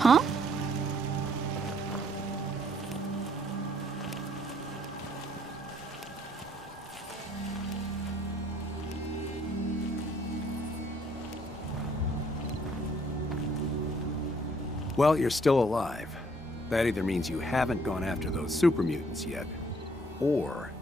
Huh? Well, you're still alive. That either means you haven't gone after those super mutants yet, or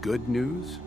good news?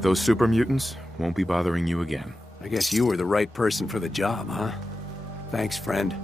Those super mutants won't be bothering you again. I guess you were the right person for the job, huh? Thanks, friend.